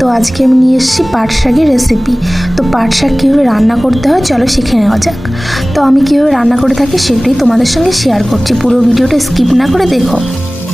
তো আজকে আমি নিয়ে এসেছি পাট শাকের রেসিপি তো পাট শাক কীভাবে রান্না করতে হয় চলো শিখে নেওয়া যাক। তো আমি কীভাবে রান্না করে থাকি সেটাই তোমাদের সঙ্গে শেয়ার করছি। পুরো ভিডিওটা স্কিপ না করে দেখো।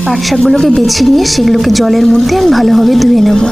পাট শাকগুলোকে বেছে নিয়ে সেগুলোকে জলের মধ্যে আমি ভালোভাবে ধুয়ে নেব।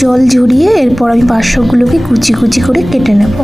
জল ঝরিয়ে এরপর আমি পাট শাকগুলোকে কুচি কুচি করে কেটে নেব।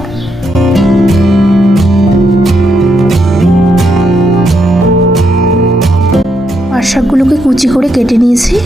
পাট শাকগুলোকে কুচি করে কেটে নিয়েছি।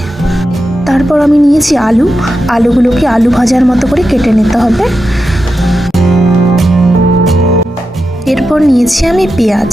তারপর আমি নিয়েছি আলু। আলুগুলোকে আলু ভাজার মতো করে কেটে নিতে হবে। এরপর নিয়েছি আমি পেঁয়াজ।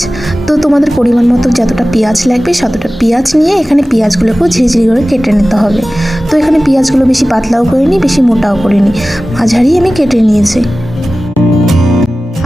তো তোমাদের পরিমাণ মতো যতটা পেঁয়াজ লাগবে ততটা পেঁয়াজ নিয়ে এখানে পেঁয়াজগুলোকেও ঝিরিঝিরি করে কেটে নিতে হবে। তো এখানে পেঁয়াজগুলো বেশি পাতলাও করিনি, বেশি মোটাও করিনি। মাঝারি আমি কেটে নিয়েছি।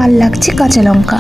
আর লাগছে কাঁচা লঙ্কা।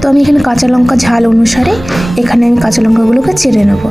তো আমি এখানে কাঁচা লঙ্কা ঝাল অনুসারে এখানে আমি কাঁচা লঙ্কাগুলোকে চেড়ে নেব।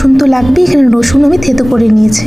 রসুন তো লাগবেই এখানে রসুন আমি থেতো করে নিয়েছি।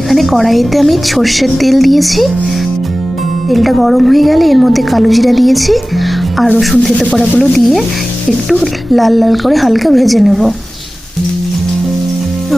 এখানে কড়াইতে আমি সর্ষের তেল দিয়েছি। তেলটা গরম হয়ে গেলে এর মধ্যে কালো জিরা দিয়েছি আর রসুন থেতো করাগুলো দিয়ে একটু লাল লাল করে হালকা ভেজে নেব।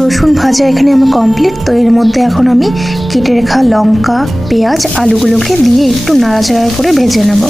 রসুন ভাজা এখানে আমার কমপ্লিট তো এর মধ্যে এখন আমি কেটে রাখা লঙ্কা, পেঁয়াজ, আলুগুলোকে দিয়ে একটু নাড়াচাড়া করে ভেজে নেব।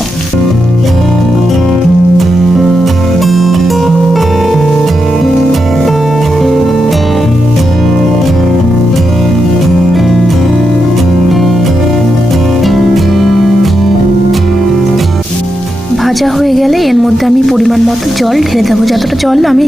ভাজা হয়ে গেলে এর মধ্যে আমি পরিমাণ মতো জল ঢেলে দেবো। যতটা জল আমি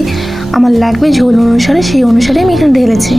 আমার লাগবে ঝোল অনুসারে, সেই অনুসারে আমি এখানে ঢেলেছি।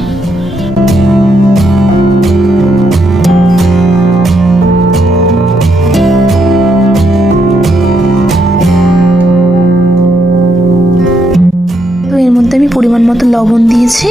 তো এর মধ্যে আমি পরিমাণ মতো লবণ দিয়েছি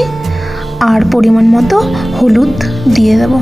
আর পরিমাণ মতো হলুদ দিয়ে দেবো।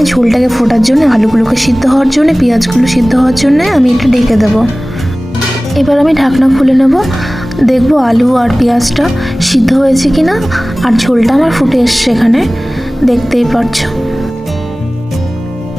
আমি ঝোলটাকে ফোটার জন্য, আলুগুলোকে সিদ্ধ হওয়ার জন্য, পেঁয়াজগুলো সিদ্ধ হওয়ার জন্য আমি এটা ঢেকে দেব। এবার আমি ঢাকনা খুলে নেব। দেখব আলু আর পেঁয়াজটা সিদ্ধ হয়েছে কি না আর ঝোলটা আমার ফুটে এসছে এখানে। দেখতেই পাচ্ছ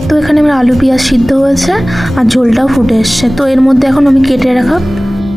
তো এখানে আমার আলু পেঁয়াজ সিদ্ধ হয়েছে, আর ঝোলটাও ফুটে এসছে। তো এর মধ্যে এখন আমি কেটে রাখা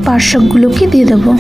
পাট শাকগুলোকে দিয়ে দেবো।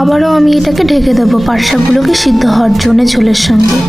আবারও আমি এটাকে ঢেকে দেবো পাট শাকগুলোকে সিদ্ধ হওয়ার জন্য ঝোলের সঙ্গে।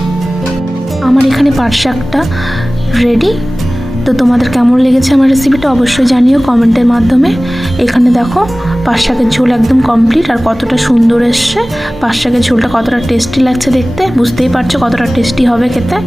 আমার এখানে পাট শাকটা রেডি তো তোমাদের কেমন লেগেছে আমার রেসিপিটা অবশ্যই জানিও কমেন্টের মাধ্যমে। এখানে দেখো পাট শাকের ঝোল একদম কমপ্লিট আর কতটা সুন্দর এসছে। পাঁচশাকের শাকের ঝোলটা কতটা টেস্টি লাগছে দেখতে, বুঝতেই পারছ কতটা টেস্টি হবে খেতে।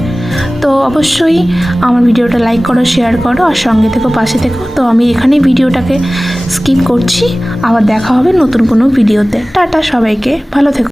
তো অবশ্যই আমার ভিডিওটা লাইক করো শেয়ার করো আর সঙ্গে থেকো, পাশে থেকো। তো আমি এখানেই ভিডিওটাকে স্কিপ করছি। আবার দেখা হবে নতুন কোনো ভিডিওতে টাটা সবাইকে, ভালো থেকো।